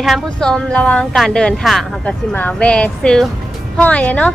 ที่ท่านผู้ชมระหวังการเดินทางเขาก็สิมาแวะซื้อห้อยอะเนาะ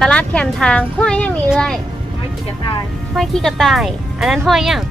ตลาดแคมทางห้อยอย่างนี้เอ้ยไม่ขี่กระต่ายห้อยขี้กระต่าย อันนั้นห้อยอย่าง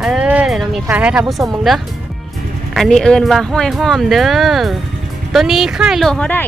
เออเดี๋ยวน้องมีทายให้ท่านผู้ชมมึงเด้ออันนี้เอินว่าห้อยห้อมเด้อตัวนี้ค่ายโลเขาได้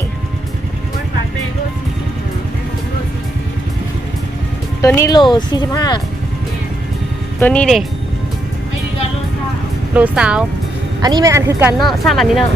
ไม่ขายเป็นรถสี่สิบหาเป็นรถสี่สิบตัวนี้โล45ตัวนี้เด้ไม่เรือรถข้าวโลซาว อันนี้เป็นอันคือกันเนาะสามอันนี้เนาะ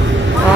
อ๋อ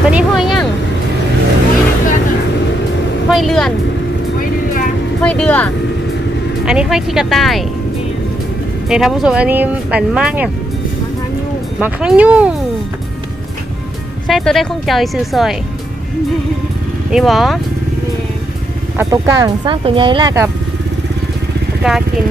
ตัวนี้ห้อยอย่างไม่เรือน่ะห้อยเลื่อนไม่เรือห้อยเดือ อันนี้ห้อยขี้กระต่ายในท่านผู้ชมอันนี้อันมากเนี่ยมาทางยูมาข้างยุ่งใช่ตัวได้คงเจอยซื้อซอยนี่บอแม่เอาตัวกลางสร้างตัวใหญ่แรกกับปากกากิน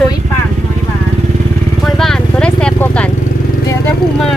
หอยป่างหอยหวาน ห้อย บ้านตัวได้แซบกว่ากันเดี๋ยวแต่ผู้มา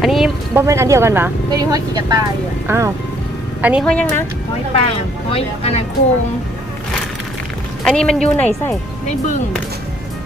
อันนี้บ่เป็นอันเดียวกันปะตัวนี้หอยขี่กระต่ายอะอ้าวอันนี้ห้อยยังนะหอยป่างหอยอันนั้นโคงอันนี้มันอยู่ไหนใส่ในบึง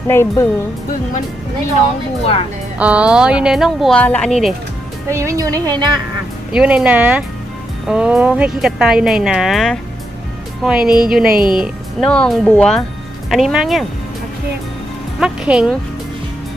ในบึงบึงมันมีน้องบัวอ๋ออยู่ในน่องบัวแล้วอันนี้เด็ตัวนี้มันอยู่ในไฮน่าอะอยู่ในนาโอ้ให้ขี้กระตายอยู่ในนาห้อยนี้อยู่ในน่องบัว อันนี้มากยังโอเคมักเข็ง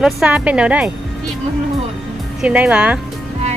รสชาติเป็นแนวได้จีบมันโหดชิมได้ปะได้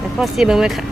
แล้วก็ซีเบิ้งไว้ค่ะ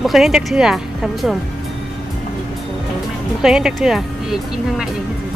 บ่เคยเห็นจักเทื่อท่านผู้ชมบ่เคยเห็นจักเทื่อเดี๋ยวกินทั้งในอย่างที่สุด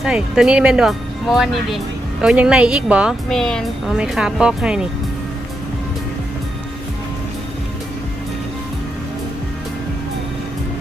ใช่ตัวนี้แม่นบ่ๆมอวันนี้เด็กโอ้ยังในอีกบ่แมนเอาไม่ค้าปอกให้นี่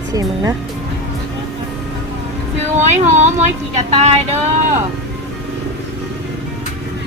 ชิมมึงนะชื่อหอยหอมหอยขี่กระต่ายเด้อ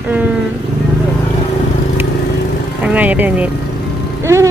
อืมข้างในจะเป็นอย่างนี้อื้อ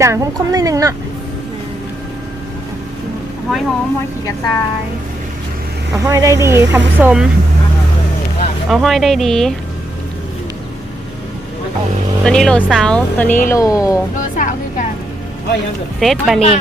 จางๆคมๆหนิดนึงเนาะหอยหอมหอยขี่กระต่ายเอาห้อยได้ดีทำผู้ชมเอาห้อยได้ดี ตัวนี้โลเซาตัวนี้โลโลสาวคือกันเซตบานี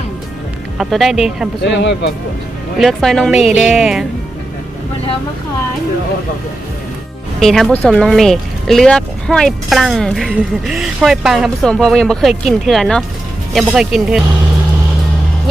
เอาตัวได้ดีทำผู้ชม Đây không phải เลือกซอยน้องเมย์แด้ มาแล้วมาขายนี่ท่านผู้ชมน้องเมย์เลือกห้อยปัง ห้อยปังท่านผู้ชมเพราะว่ายังบ่เคยกินเถื่อนเนาะยังบ่เคยกินเถื่อน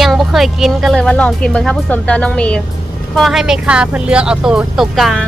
ยังบ่เคยกินก็เลยว่าลองกินเบิ่งท่านผู้ชมแต่น้องเมย์พอให้เมคาเพิ่นเลือกเอาตัวตัวกลาง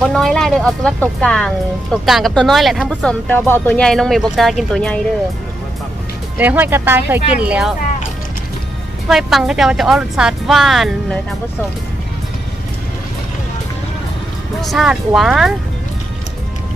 บ่น้อยไล่เลยเอาตัวตัวกลางตัวกลางกับตัวน้อยแหละท่านผู้ชมแต่ว่าบ่เอาตัวใหญ่น้องเมย์บ่กล้ากินตัวใหญ่เด้อในห้อยกระต่ายเคยกินแล้วห้อยปังก็จะว่าจะออกรสชาติหวานเลยท่านผู้ชม ชาติหวาน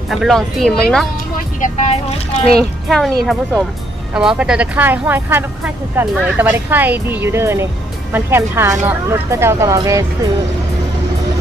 เอาไปลองชิมมึงเนาะหอยขี่กระต่ายหอยปลานี่แถวนี้ท่านผู้ชมแต่ว่าก็จะจะค่ายห้อยค่ายแบบค่ายคือกันเลย แต่ว่าได้ค่ายดีอยู่เด้อนี่มันแคมทางเนาะรถก็จะเอากลับมาเวซื้อ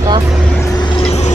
เนาะ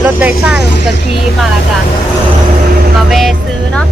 รถโดยสารกับทีมาละกันมาเวซื้อเนาะ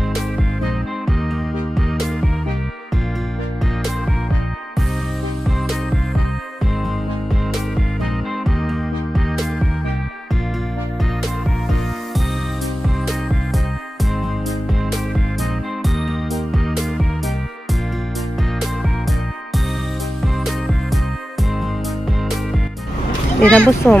นี่ท่านผู้ชม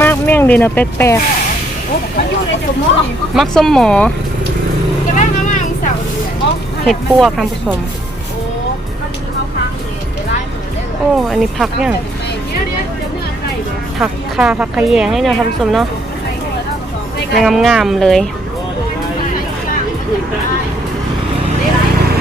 มากเมี่ยงดีเนาะแปลกมันอยู่ในจมูกๆมักสมหมอเห็ดปวกท่านผู้ชมโอ้มันคือข้าวฟ่างเลยไร้เหมือนเด้โอ้อันนี้ผักเนี่ยผักคาผักขยงให้เนาะท่านผู้ชมเนาะใส่หัวเราสองงามๆเลย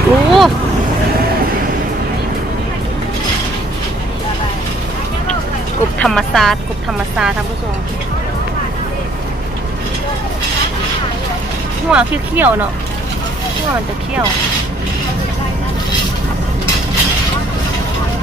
โอ้ ธรรมศาสตร์กบธรรมศาสตร์ท่านผู้ชมหัวเขี้ยวๆเนาะหัวมันจะเขี้ยว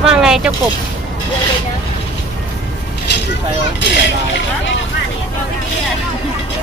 ว่าไงเจ้ากบ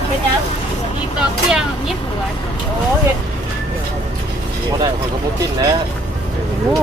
เป็นยังอีต่อเที่ยงยี่หัว Có đại khỏi có bút tin đấy โอ้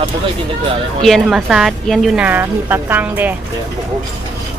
Thật bút cây tin được rồi เอียนธรรมศาสตร์เอียนอยู่นามีปลากังแด Để bút bút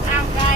ตามใกล้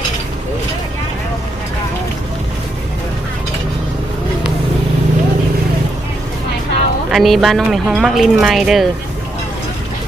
อันนี้บ้านน้องไม่ห้องมักลินไมเด้อ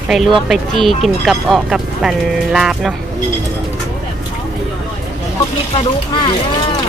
ไปลวกไปจีกินกับออกกับบันลาบเนาะพวกนี้ปลาดุกหน้าเด้อ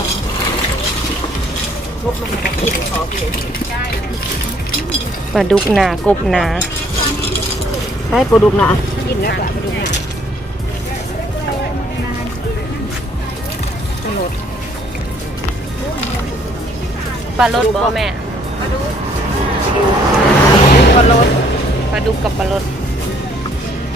ปลาดุกหนากบหนา ให้ปลาดุกหนากินแล้วปลาดุกหนาปลารสบ่แม่ปลาดุกปลารสปลาดุกกับปลารส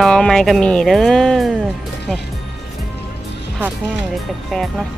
น้องไม้ก็มีเด้อนี่ผักย่างเลยแปลกๆเนาะ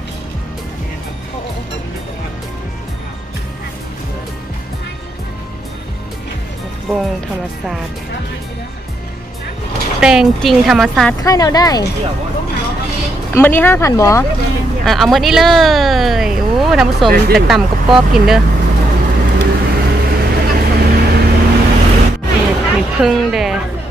บงธรรมศาสตร์แตงจริงธรรมศาสตร์ค่ายเราได้เมื่อนี้ห้าพันบออะเอามื้อนี้เลยโอ้ทำผสมแต่ต่ำก็กรอบกินเด้อ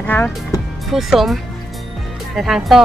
แต่ทางผู้สม แต่ทางต่อ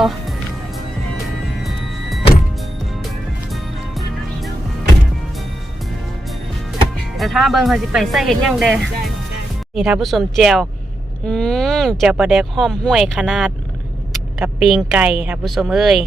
แต่ถ้าเบิ้งเขาจะไปใส่เห็ดยังแดนี่ท่านผู้ชมแจวอืมแจวปลาแดกหอมห้วยขนาด กับปีงไก่ท่านผู้ชมเอ้ย